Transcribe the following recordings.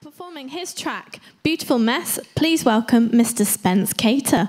performing his track, Beautiful Mess, please welcome Mr. Spence Cater.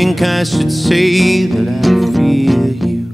Think I should say that I fear you.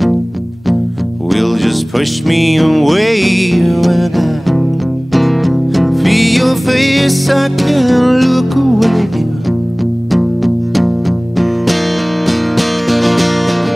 Will just push me away when I feel your face. I can't look away.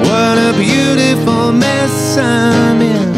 What a beautiful mess I'm in.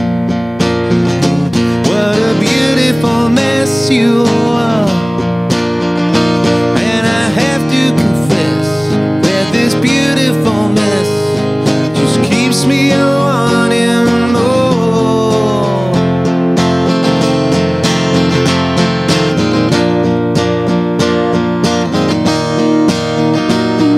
What a beautiful mess you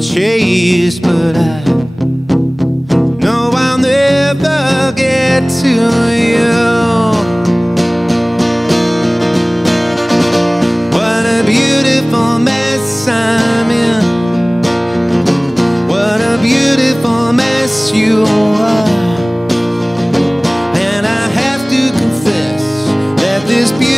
chase, but I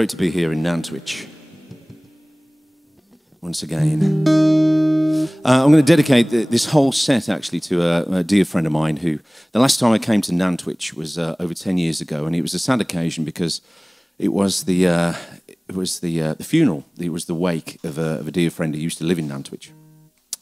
great to be here in Nantwich once again. Uh, I'm going to dedicate th- this whole set actually to a, a dear friend of mine who, the last time I came to Nantwich was uh, over 10 years ago, and it was a sad occasion because it was the, uh, it was the, uh, the funeral, it was the wake of a, of a dear friend who used to live in Nantwich.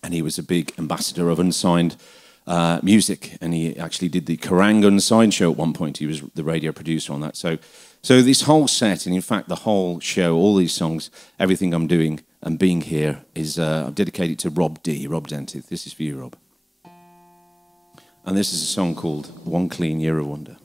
And he was a big ambassador of unsigned uh, music, and he actually did the Kerrang Unsigned show at one point. He was the radio producer on that. So, so this whole set, and in fact the whole show, all these songs, everything I'm doing and being here is uh, I've dedicated to Rob D. Rob Dentith. This is for you, Rob. And this is a song called One Clean Year of Wonder.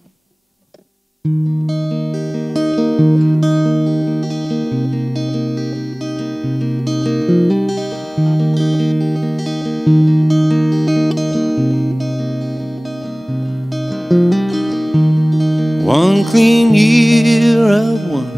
Clean year of wonder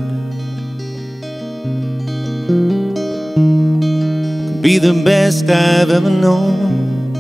could be the best I've ever known.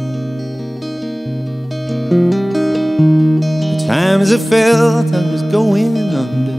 The times I felt I was going under.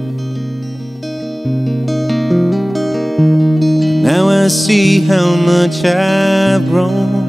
Now I see how much I've grown.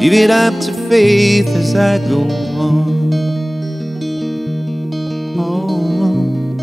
Leave it up to faith as I go on. on.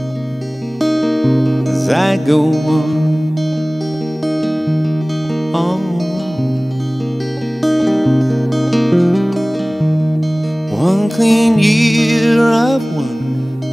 As I go on. on. One clean year of wonder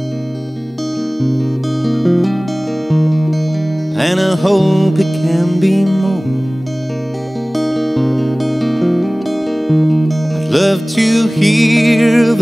and I hope it can be more.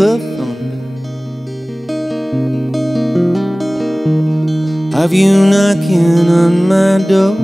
The thunder of you knocking on my door.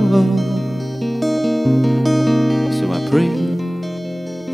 So I pray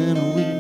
and I wait.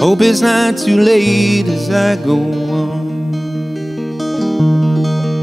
Hope it's not too late as I go on.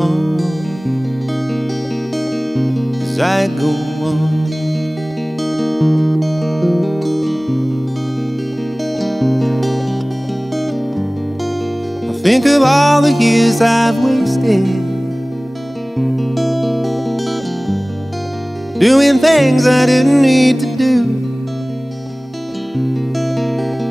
on as I go on. Think of all the years I've wasted doing things I didn't need to do.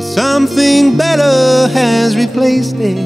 Something better has replaced it.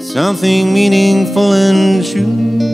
Something meaningful and true.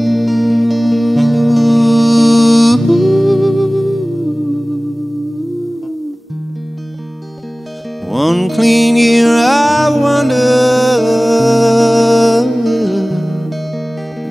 Clean year, I wonder.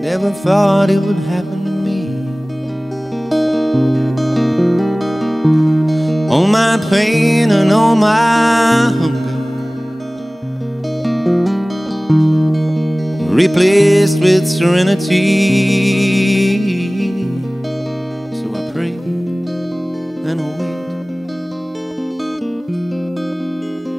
Never thought it would happen to me. All my pain and all my hunger replaced with serenity.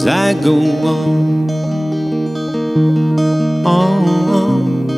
As I go on on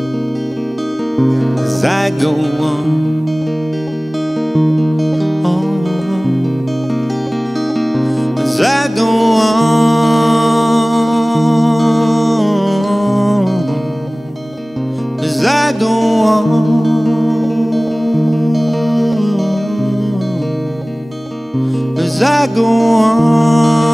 as I go on. on as I go on. As I go on. As I go on.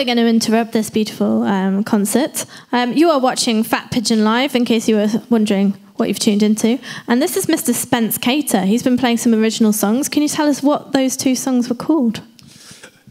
We're going to interrupt this beautiful um, concert. Um, you are watching Fat Pigeon Live, in case you were wondering what you've tuned into. And this is Mr. Spence Cater. He's been playing some original songs. Can you tell us what those two songs were called?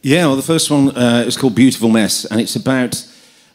Yeah, well, the first one uh, is called Beautiful Mess, and it's about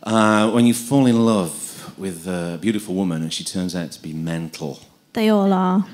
uh, when you fall in love with a beautiful woman and she turns out to be mental. They all are.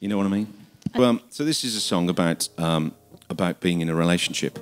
You know what I mean? Well, so this is a song about um, about being in a relationship,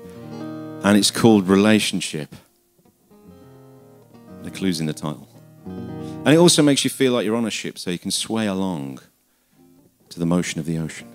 and it's called Relationship. The clues in the title, and it also makes you feel like you're on a ship, so you can sway along to the motion of the ocean.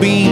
Care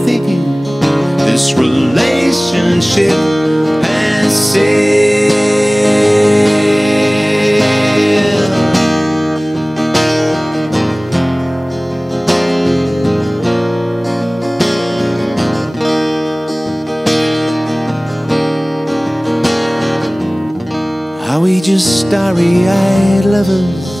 just starry eyed lovers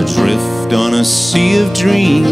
adrift on a sea of dreams,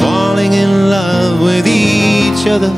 falling in love with each other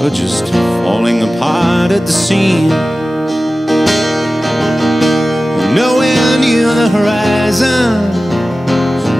or just falling apart at the seams. Nowhere near the horizon,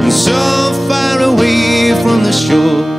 and so far away from the shore.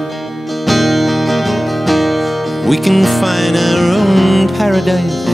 We can find our own paradise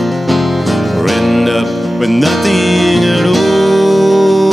with nothing at all.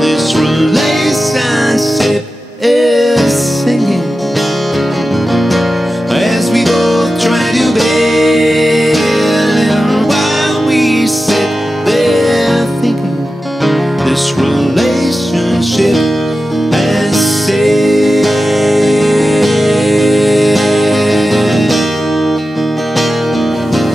This relationship is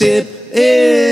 relationship is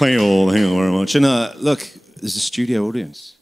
You all, thank you very much. And uh, look, there's a studio audience.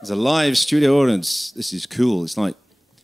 There's a live studio audience. This is cool. It's like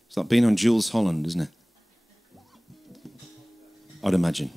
it's like being on Jools Holland, isn't it? I'd imagine.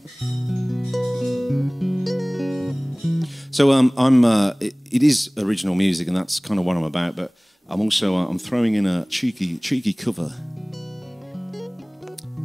So um, I'm. Uh, it, it is original music, and that's kind of what I'm about. But I'm also uh, I'm throwing in a cheeky cheeky cover,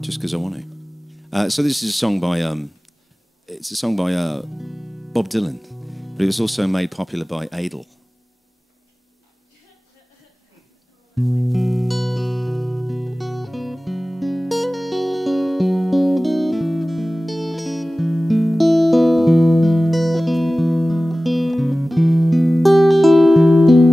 just because I want to. Uh, so this is a song by um, it's a song by uh, Bob Dylan, but it was also made popular by Adele.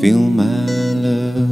Feel my love.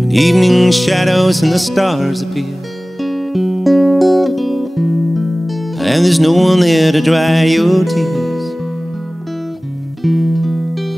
When evening shadows and the stars appear. And there's no one there to dry your tears.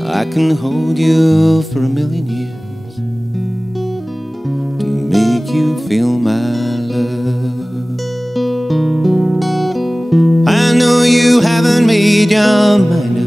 I can hold you for a million years to make you feel my love. I know you haven't made your mind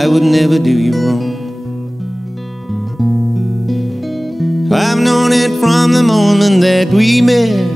I would never do you wrong. I've known it from the moment that we met.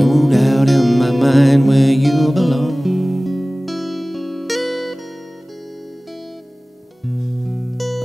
No doubt in my mind where you belong.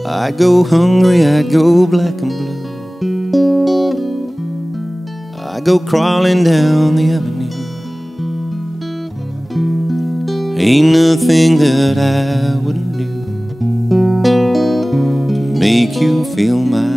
I go hungry, I go black and blue. I go crawling down the avenue. Ain't nothing that I wouldn't do to make you feel my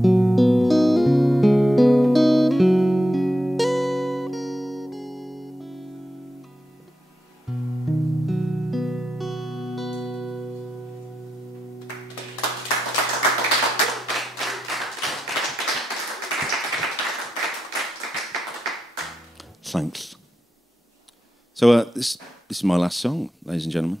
song, ladies and gentlemen.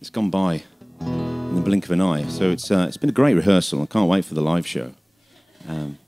It's gone by in the blink of an eye. So it's uh, it's been a great rehearsal. I can't wait for the live show. Um,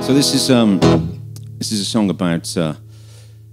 so this is um, this is a song about uh,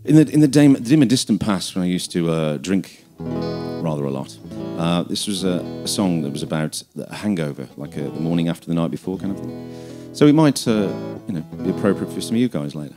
in the in the dim, dim and distant past when I used to uh, drink rather a lot. Uh, this was a, a song that was about a hangover, like a, the morning after the night before kind of thing. So it might uh, you know be appropriate for some of you guys later.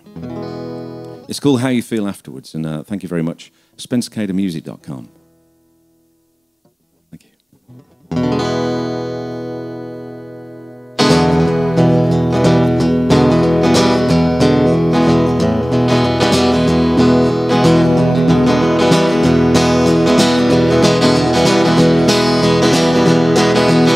It's called How You Feel Afterwards, and uh, thank you very much. SpenceCaterMusic.com.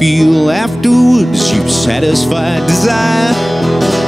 feel afterwards. You've satisfied desire.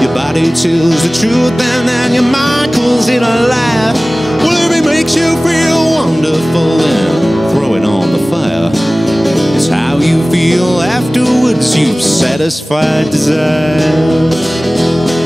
Your body tells the truth, and then your mind calls it a lie. Well, if it makes you feel wonderful, then throw it on the fire. It's how you feel afterwards. You've satisfied desire.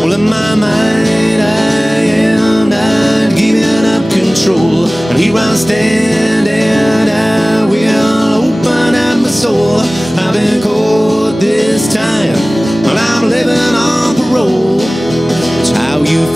Well, in my mind, I am not giving up control. And here I stand,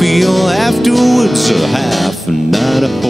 feel afterwards, a half and not a whole.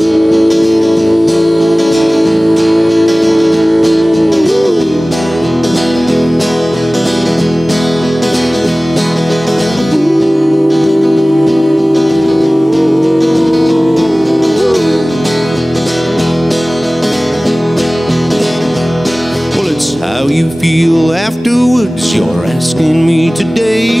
You feel afterwards. You're asking me today.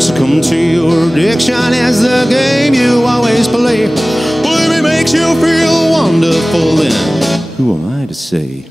Succumb to your addiction as the game you always play. If it makes you feel wonderful, then who am I to say?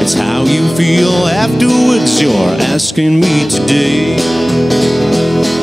It's how you feel afterwards. You're asking me today.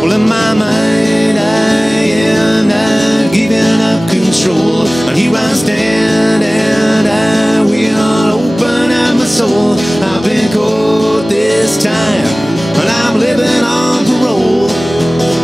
Well, in my mind, I am not giving up control. And here I stand, soul. I've been caught this time, but I'm living on parole.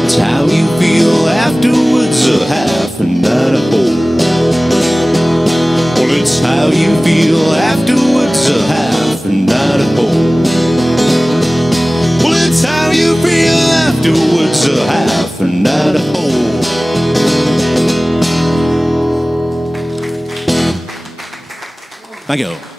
It's how you feel afterwards, a half and not a whole. Well, it's how you feel afterwards, a half and not a whole. Well, it's how you feel afterwards, a half and not a whole. Thank you.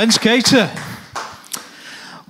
Spence Cater.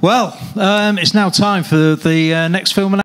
Well, um, it's now time for the uh, next film.